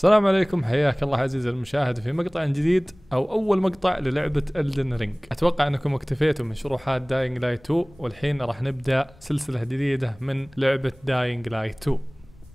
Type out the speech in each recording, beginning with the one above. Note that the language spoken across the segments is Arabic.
السلام عليكم حياك الله عزيزي المشاهد في مقطع جديد أو أول مقطع للعبة Elden Ring أتوقع أنكم اكتفيتوا من شروحات Dying Light 2 والحين راح نبدأ سلسلة جديدة من لعبة Dying Light 2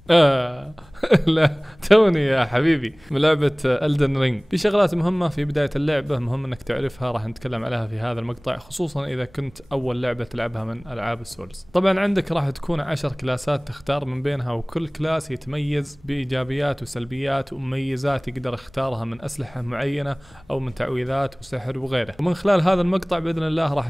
آه. لا توني يا حبيبي من لعبة Elden Ring في شغلات مهمة في بداية اللعبة مهم إنك تعرفها راح نتكلم عليها في هذا المقطع خصوصا إذا كنت أول لعبة تلعبها من ألعاب ال Souls طبعا عندك راح تكون عشر كلاسات تختار من بينها وكل class يتميز بإيجابيات وسلبيات ومميزات يقدر يختارها من أسلحة معينة أو من تعويذات وسحر وغيره. ومن خلال هذا المقطع بإذن الله راح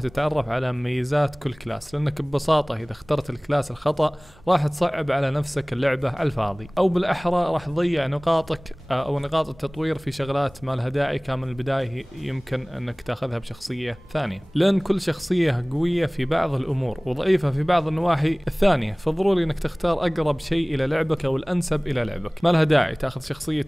تتعرف على مميزات كل class لأنك ببساطة إذا اخترت ال class الخطأ راح تصعب على نفسك اللعبة على الفاضي. أو بالأحرى راح تضيع نقاطك آه، أو نقاط التطوير في شغلات ما لها داعي كان من البداية يمكن أنك تأخذها بشخصية ثانية. لأن كل شخصية قوية في بعض الأمور وضعيفة في بعض النواحي الثانية فضروري أنك تختار أقرب شيء إلى لعبك أو الأنسب إلى لعبك. ما لها داعي تأخذ شخصية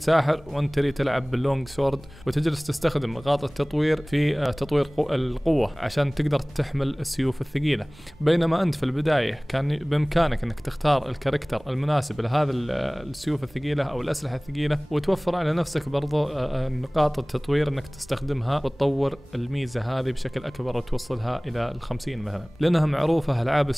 ساحر وأنت تريد تلعب بال long sword وتجلس تستخدم نقاط التطوير في آه، تطوير القوة عشان تقدر تحمل السيوف الثقيلة. بينما أنت في البداية كان بإمكانك أنك تختار ال character المناسب هذا السيوف الثقيلة أو الأسلحة الثقيلة وتوفر على نفسك برضو آه، آه، نقاط التطوير إنك تستخدمها وتطور الميزة هذه بشكل أكبر وتوصلها إلى ال 50 مثلا. لأنها معروفة ألعاب ال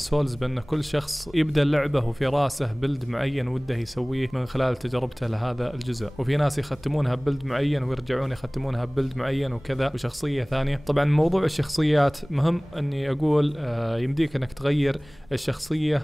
Souls بأن كل شخص يبدأ اللعبه وفي راسه build معين وده يسويه من خلال تجربته لهذا الجزء. وفي ناس يختمونها ب build معين ويرجعون يختمونها ب build معين وكذا وشخصية ثانية. طبعا موضوع الشخصيات مهم إني أقول آه يمديك إنك تغير الشخصية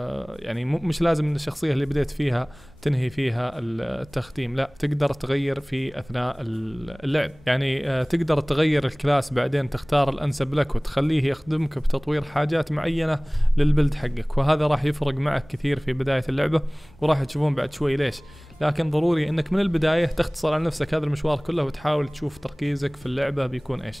يعني مش لازم إن الشخصية الشخصيه اللي بديت فيها تنهي فيها التختيم. لا تقدر تغير في أثناء اللعب. يعني آه، تقدر تغير الكلاس بعدين تختار الأنسب لك وتخليه يخدمك بتطوير حاجات معينة للبلد حقك. وهذا راح يفرق معك كثير في بداية اللعبة وراح تشوفون بعد شوي ليش. لكن ضروري إنك من البداية تختصر على نفسك هذا المشوار كله وتحاول تشوف تركيزك في اللعبة بيكون إيش.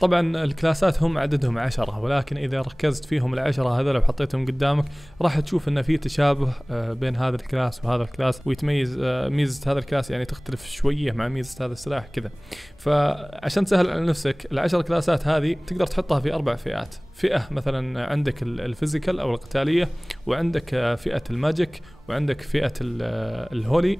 طبعا الكلاسات هم عددهم عشرة ولكن إذا ركزت فيهم العشرة هذول وحطيتهم قدامك راح تشوف إن في تشابه آه، بين هذا ال class وهذا ال class ويتميز آه، ميزة هذا ال class يعني تختلف شوية مع ميزة هذا السلاح كذا. فعشان تسهل على نفسك العشر class ات هذه تقدر تحطها في أربع فئات. فئة مثلا عندك ال physical أو القتالية وعندك آه، فئة ال magic وعندك فئة ال holy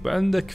وعندك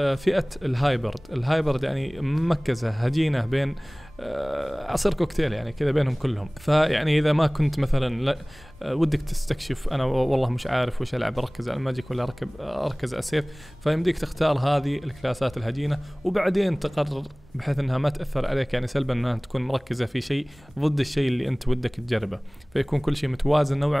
فئة ال hybrid. ال hybrid يعني مكس هجينة بين آه، عصير كوكتيل يعني كذا بينهم كلهم. فيعني إذا ما كنت مثلا لا آه، ودك تستكشف أنا والله مش عارف وش ألعب أركز على ال magic ولا أركب أركز على السيف. فيمديك تختار هذه ال class ات الهجينة وبعدين تقرر بحيث إنها ما تأثر عليك يعني سلبا إنها تكون مركزة في شيء ضد الشيء اللي أنت ودك تجربه. فيكون كل شيء متوازن نوعا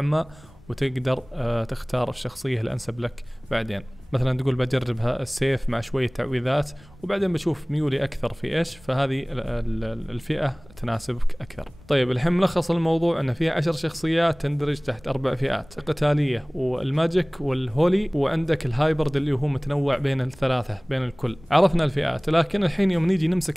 ما وتقدر آه، تختار الشخصية الأنسب لك بعدين. مثلا تقول بجرب السيف مع شوية تعويذات وبعدين بشوف ميولي أكثر في إيش فهذه الفئة تناسبك أكثر. طيب الحين ملخص الموضوع إن فيها عشر شخصيات تندرج تحت أربع فئات القتالية وال magic وال holy وعندك ال hybrid اللي هو متنوع بين الثلاثة بين الكل. عرفنا الفئات لكن الحين يوم نيجي نمسك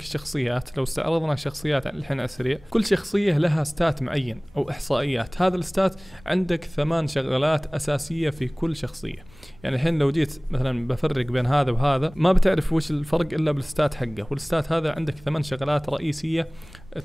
الشخصيات لو استعرضنا الشخصيات الحين على السريع كل شخصية لها ستات معين أو إحصائيات هذا الستات عندك ثمان شغلات أساسية في كل شخصية. يعني الحين لو جيت مثلا بفرق بين هذا وهذا ما بتعرف وش الفرق إلا بالستات حقه. والستات هذا عندك ثمان شغلات رئيسية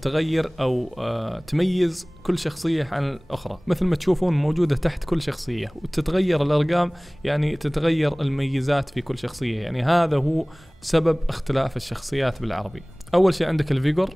تغير أو آه تميز كل شخصية عن الأخرى. مثل ما تشوفون موجودة تحت كل شخصية وتتغير الأرقام يعني تتغير الميزات في كل شخصية. يعني هذا هو سبب اختلاف الشخصيات بالعربي. أول شيء عندك ال vigor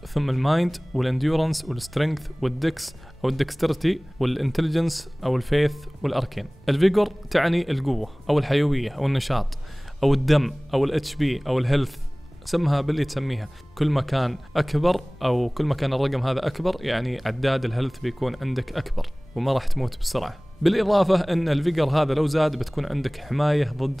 ثم ال mind وال endurance وال strength وال dex أو ال dexterity وال intelligence أو ال faith وال arcane ال vigor تعني القوة أو الحيوية أو النشاط أو الدم أو ال HP أو ال health سمها باللي تسميها. كل ما كان أكبر أو كل ما كان الرقم هذا أكبر يعني عداد ال health بيكون عندك أكبر وما راح تموت بسرعة. بالإضافة إن ال vigor هذا لو زاد بتكون عندك حماية ضد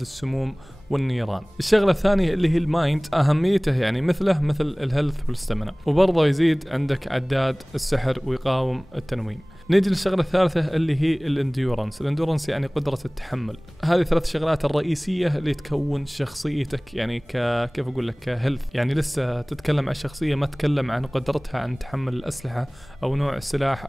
السموم والنيران. الشغلة الثانية اللي هي ال mind أهميته يعني مثله مثل ال health وال stamina. وبرضه يزيد عندك عداد السحر ويقاوم التنويم. نيجي للشغلة الثالثة اللي هي ال endurance ال endurance يعني قدرة التحمل. هذه ثلاث شغلات الرئيسية اللي تكون شخصيتك يعني ك كيف أقول لك ك health يعني لسه تتكلم عن الشخصيه ما تتكلم عن قدرتها عن تحمل الأسلحة أو نوع السلاح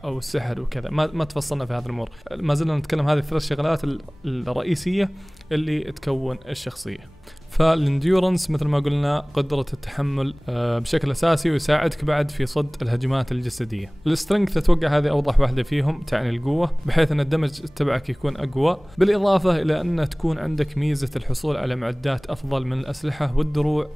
أو السحر وكذا. ما ما تفصلنا في هذه الأمور. ما زلنا نتكلم هذه الثلاث شغلات الرئيسية اللي تكون الشخصية. فال endurance مثل ما قلنا قدرة التحمل آه، بشكل أساسي ويساعدك بعد في صد الهجمات الجسدية. ال strength أتوقع هذه أوضح واحدة فيهم تعني القوة بحيث أن ال damage تبعك يكون أقوى. بالإضافة إلى أن تكون عندك ميزة الحصول على معدات أفضل من الأسلحة والدروع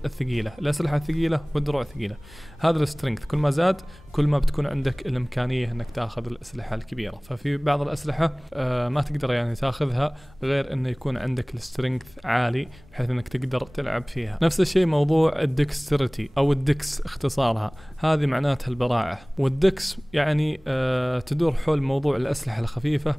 الثقيلة. الأسلحة الثقيلة والدروع الثقيلة. هذا ال strength كل ما زاد كل ما بتكون عندك الإمكانية إنك تاخذ الأسلحة الكبيرة. ففي بعض الأسلحة آه، ما تقدر يعني تاخذها غير إنه يكون عندك ال strength عالي بحيث إنك تقدر تلعب فيها. نفس الشيء موضوع ال dexterity أو ال dex اختصارها. هذه معناتها البراعة. وال dex يعني آه تدور حول موضوع الأسلحة الخفيفة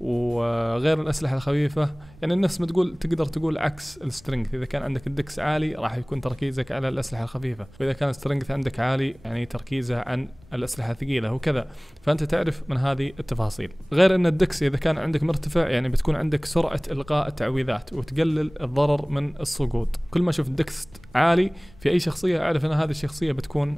وغير الأسلحة الخفيفة. يعني النفس ما تقول تقدر تقول عكس ال strength. إذا كان عندك ال dex عالي راح يكون تركيزك على الأسلحة الخفيفة. وإذا كان ال strength عندك عالي يعني تركيزه عن الأسلحة الثقيلة وكذا. فأنت تعرف من هذه التفاصيل. غير أن ال dex إذا كان عندك مرتفع يعني بتكون عندك سرعة إلقاء التعويذات وتقلل الضرر من السقوط كل ما شفت dex عالي في أي شخصية أعرف إن هذه الشخصية بتكون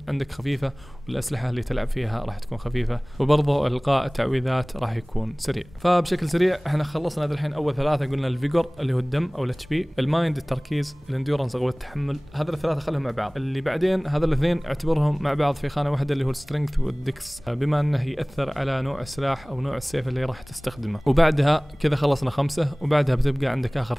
عندك خفيفة والأسلحة اللي تلعب فيها راح تكون خفيفة وبرضه إلقاء التعويذات راح يكون سريع. فبشكل سريع إحنا خلصنا هذا الحين أول ثلاثة قلنا ال vigor اللي هو الدم أو ال HP ال mind التركيز ال endurance أو التحمل. هذول الثلاثة خلهم مع بعض. اللي بعدين هذول الاثنين اعتبرهم مع بعض في خانة واحدة اللي هو ال strength وال dex بما إنه يأثر على نوع السلاح أو نوع السيف اللي راح تستخدمه. وبعدها كذا خلصنا خمسة وبعدها بتبقى عندك آخر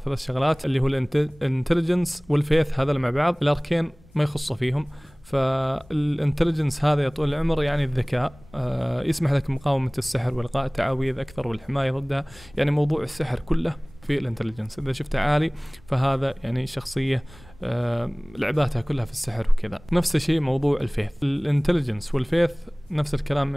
ثلاث شغلات اللي هو ال intelligence وال faith هذول مع بعض ال arcane ما يخص فيهم. فال intelligence هذا يا طول العمر يعني الذكاء آه يسمح لك مقاومة السحر والقاء التعاويذ أكثر والحماية ضدها. يعني موضوع السحر كله في ال intelligence إذا شفته عالي فهذا يعني شخصية آه لعباتها كلها في السحر وكذا. نفس الشيء موضوع ال faith ال intelligence وال faith نفس الكلام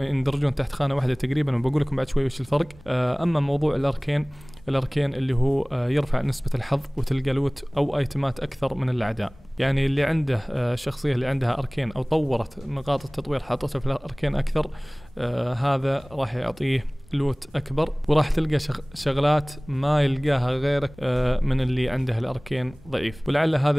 يندرجون تحت خانة واحدة تقريبا وبقول لكم بعد شوي وش الفرق. آه أما موضوع ال arcane ال arcane اللي هو آه يرفع نسبة الحظ وتلقى loot أو item ات أكثر من الأعداء. يعني اللي عنده آه الشخصيه اللي عندها arcane أو طورت نقاط التطوير حاطتها في ال arcane أكثر آه هذا راح يعطيه loot أكبر وراح تلقى شغلات ما يلقاها غيرك آه من اللي عنده ال arcane ضعيف. ولعل هذا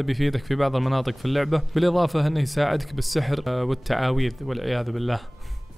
بيفيدك في بعض المناطق في اللعبة بالإضافة إنه يساعدك بالسحر آه والتعاويذ والعياذ بالله.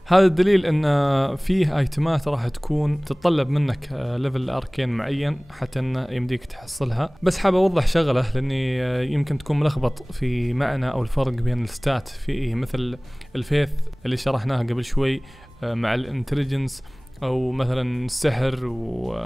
هذا الدليل إن فيه item ات راح تكون تتطلب منك level آه، arcane معين حتى انه يمديك تحصلها. بس حاب أوضح شغلة لأني آه، يمكن تكون ملخبط في معنى أو الفرق بين ال stat ات في مثل ال faith اللي شرحناها قبل شوي آه، مع ال intelligence أو مثلا السحر و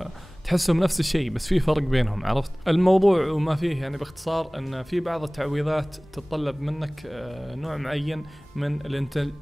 تحسهم نفس الشيء بس في فرق بينهم عرفت؟ الموضوع وما فيه يعني باختصار إن في بعض التعويضات تتطلب منك نوع معين من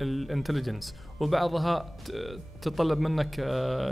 ال intelligence وبعضها تتطلب منك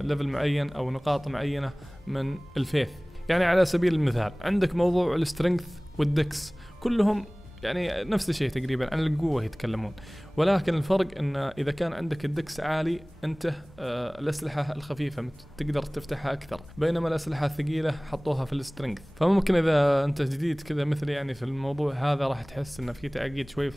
level آه، معين أو نقاط معينة من ال faith. يعني على سبيل المثال عندك موضوع ال strength وال dex كلهم يعني نفس الشيء تقريبا عن القوة يتكلمون. ولكن الفرق إن إذا كان عندك ال dex عالي أنت آه الأسلحة الخفيفة تقدر تفتحها أكثر. بينما الأسلحة الثقيلة حطوها في ال strength. فممكن إذا أنت جديد كذا مثل يعني في الموضوع هذا راح تحس إنه في تعقيد شوي في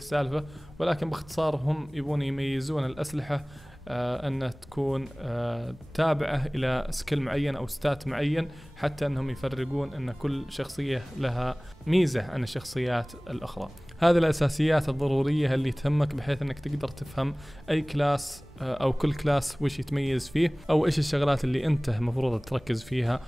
السالفة. ولكن باختصار هم يبون يميزون الأسلحة آه إنها تكون آه تابعة إلى skill معين أو stat معين حتى إنهم يفرقون إن كل شخصية لها ميزة عن الشخصيات الأخرى. هذه الأساسيات الضرورية اللي تهمك بحيث إنك تقدر تفهم أي class آه، أو كل class وش يتميز فيه أو إيش الشغلات اللي أنت المفروض تركز فيها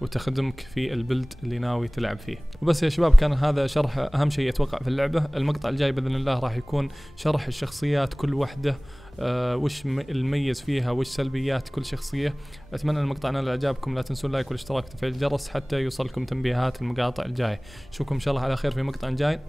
وتخدمك في ال build اللي ناوي تلعب فيه. وبس يا شباب كان هذا شرح أهم شيء أتوقع في اللعبة. المقطع الجاي بإذن الله راح يكون شرح الشخصيات كل وحدة آه وش المميز فيها وش سلبيات كل شخصية. أتمنى المقطع نال اعجابكم لا تنسون اللايك والاشتراك وتفعيل الجرس حتى يوصلكم تنبيهات المقاطع الجاية. اشوفكم شاء الله على خير في مقطع جاي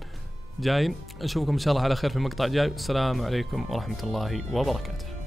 جاي. نشوفكم إن شاء الله على خير في مقطع جاي. والسلام عليكم ورحمة الله وبركاته.